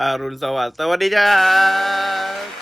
อารุณสวัสดิ์สวัสดีจ้า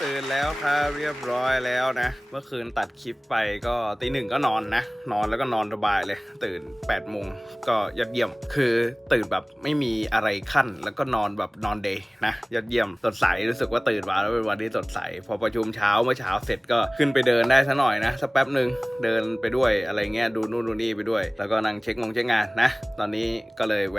ตื่นแล้วครับเรียบร้อยแล้วนะ เมื่อคืนตัดคลิปไปก็ตีหนึ่งก็นอนนะ นอนแล้วก็นอนสบายเลย ตื่น8ปดโมงก็ยอดเยี่ยม คือตื่นแบบไม่มีอะไรขั้น แล้วก็นอนแบบนอนเดย์นะยอดเยี่ยมสดใสรู้สึกว่าตื่นมาแล้วเป็นวันที่สดใส พอประชุมเช้าเมื่อเช้าเสร็จก็ขึ้นไปเดินได้สักหน่อยนะสักแป๊บหนึ่งเดินไปด้วยอะไรเงี้ยดูนู่นดูนี่ไปด้วย แล้วก็นั่งเช็คงงเช็คงานนะ ตอนนี้ก็เลยแว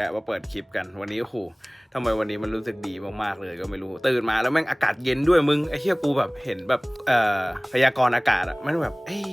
ะมาเปิดคลิปกันวันนี้โอ้โห ทำไมวันนี้มันรู้สึกดีมากๆเลยก็ไม่รู้ ตื่นมาแล้วแม่งอากาศเย็นด้วยมึงไอ้เหี้ยกูแบบเห็นแบบเอ่อพยากรณ์อากาศอะมันแบบเอ้ย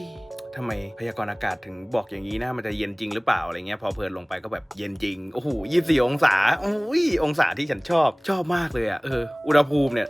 ทำไมพยากรณ์อากาศถึงบอกอย่างนี้นะ มันจะเย็นจริงหรือเปล่าอะไรเงี้ย พอเพลินลงไปก็แบบเย็นจริง โอ้โหยี่สี่องศาโอ้ยองศาที่ฉันชอบ ชอบมากเลยอะ เออ อุณหภูมิเนี่ย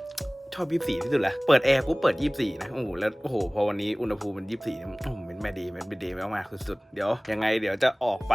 ชอบ24ที่สุดแหละเปิดแอร์กูเปิด24นะโอ้โหแล้วโอ้โหพอวันนี้อุณหภูมิมัน24เนี่ยโอ้โหเป็นแม่ดีเป็นดีมากๆสุดเดี๋ยวยังไงเดี๋ยวจะออกไป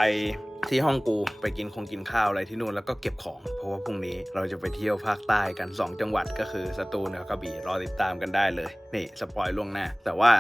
ที่ห้องกูไปกินคงกินข้าวอะไรที่นู่นแล้วก็เก็บของ เพราะว่าพรุ่งนี้เราจะไปเที่ยวภาคใต้กัน 2 จังหวัดก็คือสตูลกับกระบี่รอติดตามกันได้เลย นี่สปอยล่วงหน้า แต่ว่า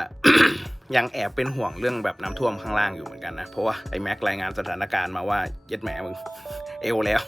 ยังแอบเป็นห่วงเรื่องแบบน้ำท่วมข้างล่างอยู่เหมือนกันนะ เพราะว่าไอ้แม็กรายงานสถานการณ์มาว่าเย็ดแหมมึงเอวแล้ว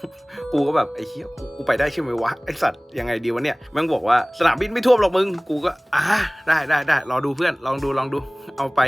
กูก็แบบไอ้เหี้ยกูไปได้ใช่ไหมวะไอ้สัตว์ยังไงดีวะเนี่ยแม่งบอกว่าสนามบินไม่ท่วมหรอกมึงกูก็อ่าได้ได้ได้รอดูเพื่อนลองดูลองดู เอาไป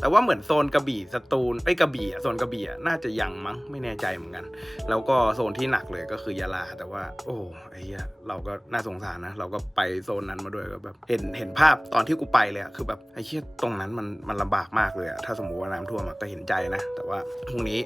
แต่ว่าเหมือนโซนกระบี่สตูลไอ้กระบี่โซนกระบี่น่าจะยังมั้งไม่แน่ใจเหมือนกัน แล้วก็โซนที่หนักเลยก็คือยะลาแต่ว่า โอ้ไอ้เหี้ยเราก็น่าสงสารนะ เราก็ไปโซนนั้นมาด้วยก็แบบเห็นเห็นภาพตอนที่กูไปเลยอะคือแบบไอ้เหี้ยตรงนั้นมันมันลำบากมากเลยอะถ้าสมมติว่าน้ำท่วมก็เห็นใจนะ แต่ว่าพรุ่งนี้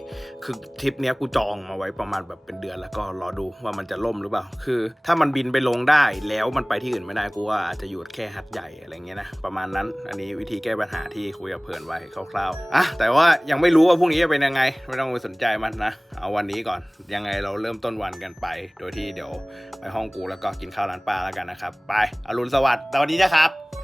คือทริปเนี้ยกูจองมาไว้ประมาณแบบเป็นเดือนแล้วก็รอดูว่ามันจะล่มหรือเปล่า คือ ถ้ามันบินไปลงได้แล้วมันไปที่อื่นไม่ได้กูว่าอาจจะอยู่แค่หัดใหญ่อะไรเงี้ยนะประมาณนั้น อันนี้วิธีแก้ปัญหาที่คุยกับเพื่อนไว้คร่าวๆอะแต่ว่ายังไม่รู้ว่าพรุ่งนี้จะเป็นยังไง ไม่ต้องไปสนใจมันนะ เอาวันนี้ก่อนยังไงเราเริ่มต้นวันกันไป โดยที่เดี๋ยวไปห้องกูแล้วก็กินข้าวร้านป้าแล้วกันนะครับไปอรุณสวัสดิ์สวัสดีนะครับ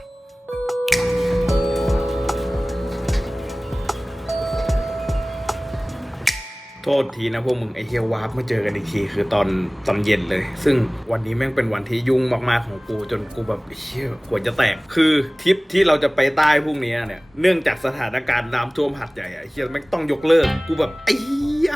โทษทีนะพวกมึงไอเฮียวาร์ปมาเจอกันอีกทีคือตอนตอนเย็นเลย ซึ่งวันนี้แม่งเป็นวันที่ยุ่งมากๆของกูจนกูแบบเฮียหัวจะแตก คือทริปที่เราจะไปใต้พรุ่งนี้เนี่ยเนื่องจากสถานการณ์น้ำท่วมหัดใหญ่ไอเฮียแม่งต้องยกเลิกกูแบบไอ้เีย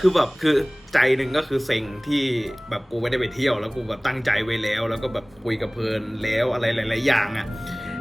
คือแบบคือใจหนึ่งก็คือเซ็งที่แบบกูไม่ได้ไปเที่ยวแล้วกูแบบตั้งใจไว้แล้ว แล้วก็แบบคุยกับเพลินแล้วอะไรหลาย ๆ อย่างอะ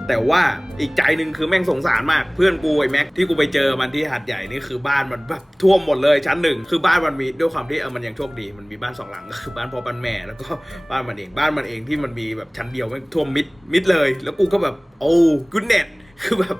แต่ว่าอีกใจหนึ่งคือแม่งสงสารมาก เพื่อนกูไอ้แม็กที่กูไปเจอมันที่หัดใหญ่นี่คือบ้านมันแบบท่วมหมดเลยชั้นหนึ่งคือบ้านมันมีด้วยความที่เออมันยังโชคดี มันมีบ้านสองหลังก็คือบ้านพ่อบ้านแม่แล้วก็บ้านมันเองบ้านมันเองที่มันมีแบบชั้นเดียวแม่งท่วมมิดมิดเลย แล้วกูก็แบบโอ้กูเน็ตคือแบบ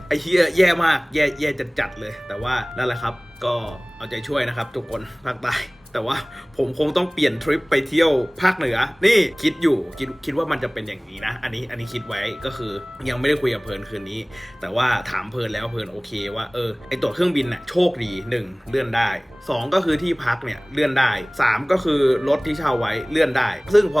ไอ้เหี้ยแย่มากแย่แย่จัดๆเลย แต่ว่านั่นแหละครับ ก็เอาใจช่วยนะครับ ทุกคนภาคใต้ แต่ว่าผมคงต้องเปลี่ยนทริปไปเที่ยวภาคเหนือ นี่คิดอยู่คิดคิดว่ามันจะเป็นอย่างนี้นะ อันนี้อันนี้คิดไว้ก็คือยังไม่ได้คุยกับเพลินคืนนี้ แต่ว่าถามเพลินแล้วเพลินโอเคว่าเออไอตั๋วเครื่องบินน่ะโชคดีหนึ่งเลื่อนได้สองก็คือที่พักเนี่ยเลื่อนได้สามก็คือรถที่เช่าไว้เลื่อนได้ ซึ่งพอ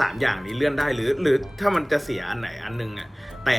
สามอย่างนี้เลื่อนได้หรือ หรือถ้ามันจะเสียอันไหนอันหนึงอะแต่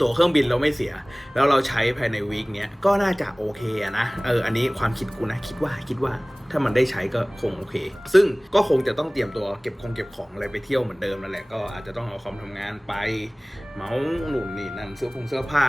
ตั๋วเครื่องบินเราไม่เสีย แล้วเราใช้ภายในวีคเนี้ยก็น่าจะโอเคนะเอออันนี้ความคิดกูนะคิดว่าคิดว่าถ้ามันได้ใช้ก็คงโอเค ซึ่งก็คงจะต้องเตรียมตัวเก็บของเก็บของอะไรไปเที่ยวเหมือนเดิมนั่นแหละก็อาจจะต้องเอาคอมทำงานไป เมาส์หนุนนี่นั่นเสื้อผงเสื้อผ้า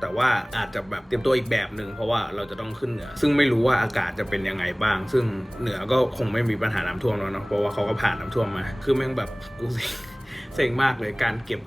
แต่ว่าอาจจะแบบเตรียมตัวอีกแบบหนึ่งเพราะว่าเราจะต้องขึ้นเหนือ ซึ่งไม่รู้ว่าอากาศจะเป็นยังไงบ้าง ซึ่งเหนือก็คงไม่มีปัญหาน้ำท่วมแล้วเนาะเพราะว่าเขาก็ผ่านน้ำท่วมมา คือแม่งแบบกูเซ็ง เซ็งมากเลยการเก็บ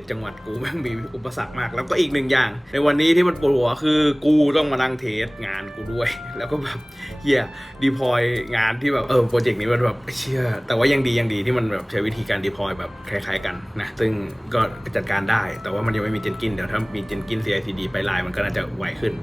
77 จังหวัดกูแม่งมีอุปสรรคมาก แล้วก็อีกหนึ่งอย่าง ในวันนี้ที่มันปวดหัวคือกูต้องมานั่งเทสงานกูด้วย แล้วก็แบบเฮียดีพอยงานที่แบบเออโปรเจกต์นี้มันแบบเชื่อ แต่ว่ายังดียังดีที่มันแบบใช้วิธีการดีพอยแบบคล้ายๆกันนะซึ่งก็จัดการได้ แต่ว่ามันยังไม่มีเจนกินเดี๋ยวถ้ามีเจนกิน CICD ไปไลน์มันก็น่าจะไวขึ้น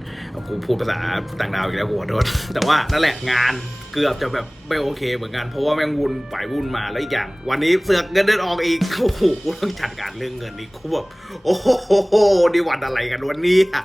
กูพูดภาษาต่างดาวอีกแล้วกูขอโทษแต่ว่านั่นแหละงาน เกือบจะแบบไม่โอเคเหมือนกันเพราะว่าแม่งวุ่นไปวุ่นมาแล้วอีกอย่าง วันนี้เสือกเงินเดือนออกอีกโอ้โหกูต้องจัดการเรื่องเงินนี่กูแบบโอ้โหนี่วันอะไรกันวันนี้อะ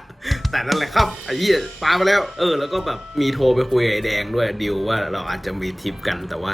แต่นั่นแหละครับไอ้เหี้ยปามาแล้ว เออ แล้วก็แบบมีโทรไปคุยไอ้แดงด้วยดิวว่าเราอาจจะมีทริปกันแต่ว่า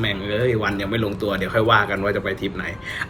แม่งเอ้ยวันยังไม่ลงตัวเดี๋ยวค่อยว่ากันว่าจะไปทริปไหน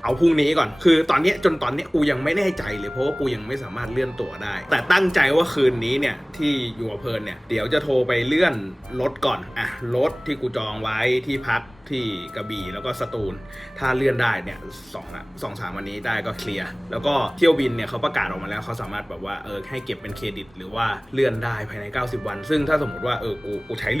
เอาพรุ่งนี้ก่อนคือตอนนี้จนตอนนี้กูยังไม่แน่ใจเลยเพราะว่ากูยังไม่สามารถเลื่อนตั๋วได้ แต่ตั้งใจว่าคืนนี้เนี่ยที่อยู่อเพลินเนี่ยเดี๋ยวจะโทรไปเลื่อนรถก่อนอะรถที่กูจองไว้ที่พัก ที่กระบี่แล้วก็สตูล ถ้าเลื่อนได้เนี่ยสองสองสามวันนี้ได้ก็เคลียร์แล้วก็เที่ยวบินเนี่ยเขาประกาศออกมาแล้วเขาสามารถแบบว่าเออให้เก็บเป็นเครดิต หรือว่าเลื่อนได้ภายใน 90 วัน ซึ่งถ้าสมมติว่าเออกูกูใช้เ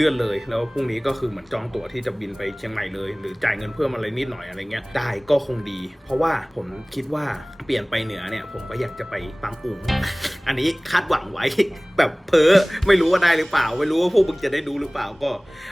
ลื่อนเลย แล้วพรุ่งนี้ก็คือเหมือนจองตั๋วที่จะบินไปเชียงใหม่เลย หรือจ่ายเงินเพิ่มอะไรนิดหน่อยอะไรเงี้ยได้ก็คงดี เพราะว่าผมคิดว่าเปลี่ยนไปเหนือเนี่ยผมก็อยากจะไปปังอุ๋งอันนี้คาดหวังไว้แบบเพ้อไม่รู้ว่าได้หรือเปล่า ไม่รู้ว่าพวกมึงจะได้ดูหรือเปล่าก็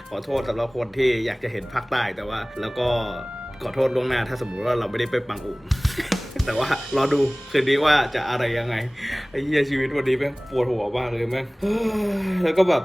ขอโทษสำหรับคนที่อยากจะเห็นภาคใต้แต่ว่า แล้วก็ขอโทษล่วงหน้าถ้าสมมุติว่าเราไม่ได้ไปปังอุ๋งแต่ว่ารอดูคืนนี้ว่าจะอะไรยังไงไอ้เหี้ยชีวิตวันนี้แม่งปวดหัวมากเลยแม่งแล้วก็แบบ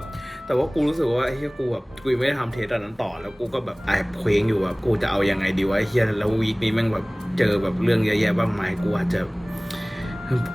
แต่ว่ากูรู้สึกว่าไอ้เหี้ยกูแบบกูไม่ได้ทำเทสอันนั้นต่อ แล้วกูก็แบบแอบเคว้งอยู่แบบกูจะเอายังไงดีวะไอ้เหี้ยแล้ววีคนี้แม่งแบบเจอแบบเรื่องเยอะแยะบ้างไหมกูอาจจะ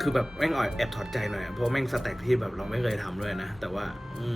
คือแบบแม่งอ่อยแอบถอดใจหน่อยเพราะแม่งสแต็กที่แบบเราไม่เคยทำด้วยนะ แต่ว่า อื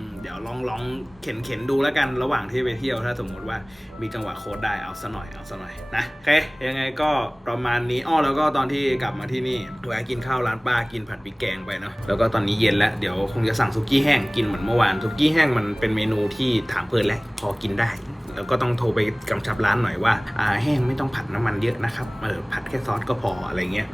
ม เดี๋ยวลองลองเข็นเข็นดูแล้วกันระหว่างที่ไปเที่ยวถ้าสมมติว่ามีจังหวะโค้ดได้เอาซะหน่อยเอาซะหน่อยนะโอเคยังไงก็ประมาณนี้อ้อแล้วก็ตอนที่กลับมาที่นี่แวะกินข้าวร้านป้ากินผัดพริกแกงไปเนาะแล้วก็ตอนนี้เย็นแล้วเดี๋ยวคงจะสั่งซุกี้แห้งกินเหมือนเมื่อวานซุกี้แห้งมันเป็นเมนูที่ถามเพื่อนแล้วพอกินได้ แล้วก็ต้องโทรไปกำชับร้านหน่อยว่าอ่าแห้งไม่ต้องผัดน้ำมันเยอะนะครับเออผัดแค่ซอสก็พออะไรเงี้ย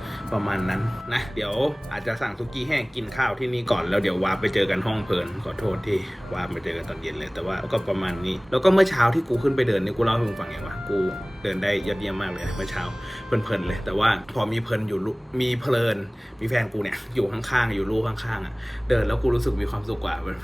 ประมาณนั้นนะเดี๋ยวอาจจะสั่งซุกี้แห้งกินข้าวที่นี่ก่อนแล้วเดี๋ยววาร์ไปเจอกันห้องเพลินขอโทษที่วาร์ไปเจอกันตอนเย็นเลยแต่ว่าก็ประมาณนี้ แล้วก็เมื่อเช้าที่กูขึ้นไปเดินเนี่ยกูเล่าให้มึงฟังไงวะกูเดินได้ยอดเยี่ยมมากเลยเมื่อเช้าเพลินๆเลย แต่ว่าพอมีเพลินอยู่มีเพลิน มีแฟนกูเนี่ยอยู่ข้างๆอยู่ลูกข้างๆอะเดินแล้วกูรู้สึกมีความสุขกว่าแบบ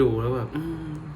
ดูแล้วแบบ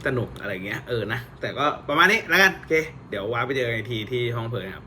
สนุกอะไรเงี้ยเออนะแต่ก็ประมาณนี้แล้วกันโอเค เดี๋ยววาร์ปไปเจอกันอีกทีที่ห้องเพลินครับ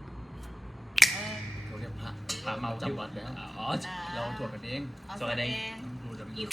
เขาเรียกพระพระเมาจำวัดแล้วอ๋อเราตรวจกันเองเอาตรวจกันเองเองดูจะอีก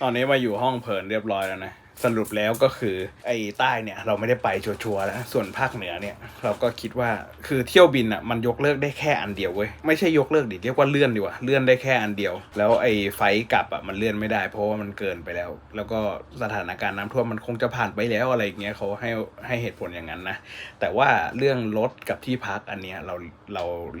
ตอนนี้มาอยู่ห้องเพลินเรียบร้อยแล้วนะ สรุปแล้วก็คือไอ้ใต้เนี่ยเราไม่ได้ไปชัวร์ๆแล้วส่วนภาคเหนือเนี่ยเราก็คิดว่าคือเที่ยวบินอะมันยกเลิกได้แค่อันเดียวเว้ยไม่ใช่ยกเลิกดิเรียกว่าเลื่อนดีกว่าเลื่อนได้แค่อันเดียว แล้วไอ้ไฟกลับอะมันเลื่อนไม่ได้ เพราะว่ามันเกินไปแล้ว แล้วก็สถานการณ์น้ำท่วมมันคงจะผ่านไปแล้วอะไรเงี้ยเขาให้ให้เหตุผลอย่างนั้นนะแต่ว่าเรื่องรถกับที่พักอันเนี้ยเราเราเ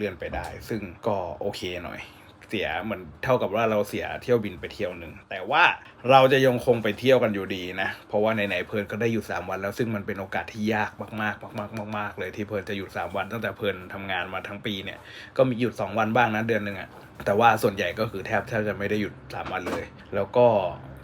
ลื่อนไปได้ ซึ่งก็โอเคหน่อย เสียเหมือนเท่ากับว่าเราเสียเที่ยวบินไปเที่ยวหนึ่งแต่ว่าเราจะยังคงไปเที่ยวกันอยู่ดีนะ เพราะว่าไหนๆเพลินก็ได้อยู่3วันแล้วซึ่งมันเป็นโอกาสที่ยากมากๆมากๆมากๆเลยที่เพลินจะหยุด3วันตั้งแต่เพลินทำงานมาทั้งปีเนี่ยก็มีหยุด 2 วันบ้างนะเดือนหนึ่งอะแต่ว่าส่วนใหญ่ก็คือแทบแทบจะไม่ได้หยุด3วันเลย แล้วก็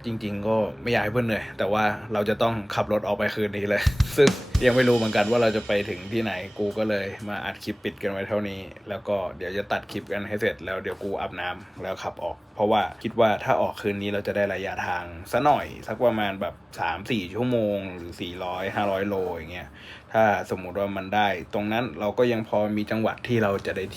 จริง ๆ ก็ไม่อยากให้เพื่อนเหนื่อย แต่ว่าเราจะต้องขับรถออกไปคืนนี้เลย ซึ่ง ยังไม่รู้เหมือนกันว่าเราจะไปถึงที่ไหนกูก็เลยมาอัดคลิปปิดกันไว้เท่านี้ แล้วก็เดี๋ยวจะตัดคลิปกันให้เสร็จแล้วเดี๋ยวกูอาบน้ำแล้วขับออก เพราะว่าคิดว่าถ้าออกคืนนี้เราจะได้ระยะทางซะหน่อยสักประมาณแบบ 3-4 ชั่วโมงหรือ 400 500 โลอย่างเงี้ยถ้าสมมุติว่ามันได้ ตรงนั้นเราก็ยังพอมีจังหวัดที่เราจะได้เ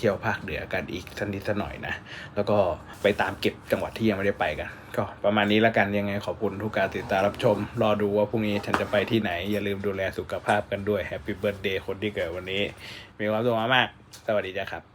ที่ยวภาคเหนือกันอีกสักนิดสักหน่อยนะแล้วก็ไปตามเก็บจังหวัดที่ยังไม่ได้ไปกัน ก็ประมาณนี้ละกันยังไงขอบคุณทุกการติดตามรับชม รอดูว่าพรุ่งนี้ฉันจะไปที่ไหนอย่าลืมดูแลสุขภาพกันด้วยแฮปปี้เบิร์ดเดย์คนที่เกิดวันนี้ มีความสุขมากๆสวัสดีจ้าครับ